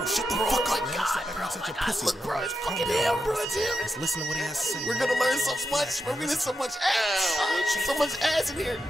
Bro, shut the Bro, fuck up, man. God, bro, such a God, pussy, look, bro, it's fucking down, hell, bro. bro, it's him. Just listen to what he has to say. We're gonna learn so Relax, much. We're gonna so much ass. So much ass in here.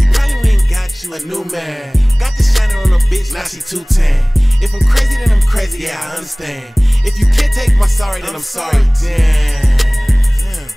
You probably ain't got you a new man. Got the shiner on a bitch, now she too tan. If I'm crazy, then I'm crazy, yeah, I understand. If you can't take my sorry, then I'm sorry. Damn. Damn.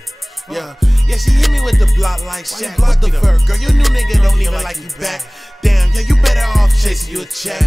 Yeah, yeah, she hit me with the block like Shaq. What the fuck, girl? Your new nigga don't even like you back. Damn, yeah, you better off chasing you a check.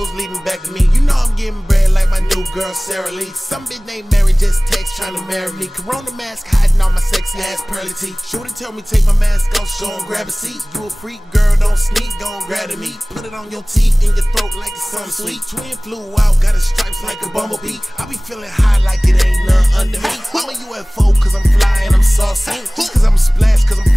Roads leading back to me. You know I'm getting bread like my new girl Sara Lee. Some bitch named Mary just text trying to marry me. Corona mask hiding all my sexy ass pearly teeth. Shorty tell me take my mask off, show and grab a seat. You a freak, girl, don't sneak, gon' grab at me. Put it on your teeth in your throat like it's something sweet. Twin flew out, got a stripes like a bumblebee. I be feeling high like it ain't none under me. I'm a UFO cause I'm flying, I'm saucy. Just cause I'm splashed cause I'm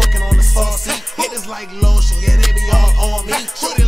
fucking on the saucy. Haters like lotion, yeah, they be all on me. Shorty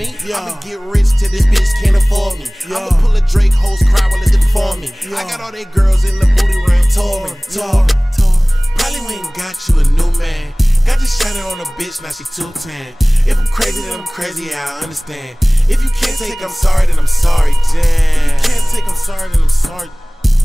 boss for. I'ma get rich till this bitch can't afford me. I'ma pull a Drake host cry while it's for me. I got all they girls in the booty room touring. Tour, tour. Probably we ain't got you a new man. Got the shiner on a bitch, now she too tan. If I'm crazy, then I'm crazy, yeah, I understand. If you can't take, I'm sorry, then I'm sorry, damn. If you can't take, I'm sorry, then I'm sorry.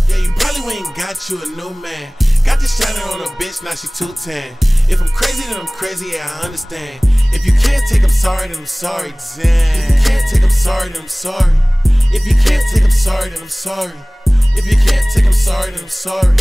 Yeah, you probably ain't got you a new man. Got the shiner on a bitch, now she too tan. If I'm crazy, then I'm crazy, yeah, I understand. If you can't take, I'm sorry, then I'm sorry, damn. If you can't take, I'm sorry, then I'm sorry. If you can't take, I'm sorry, then I'm sorry. If you can't take, I'm sorry, then I'm sorry.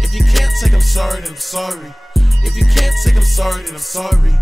If you can't take, I'm sorry, then I'm sorry. If you can't take, I'm sorry, then I'm sorry.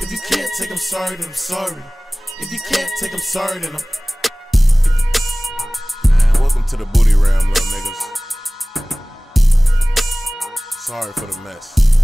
If you can't take, I'm sorry, then I'm sorry. If you can't take, I'm sorry, then I'm. Man, welcome to the booty ram, little niggas. Sorry for the mess.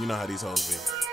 You know how these hoes be.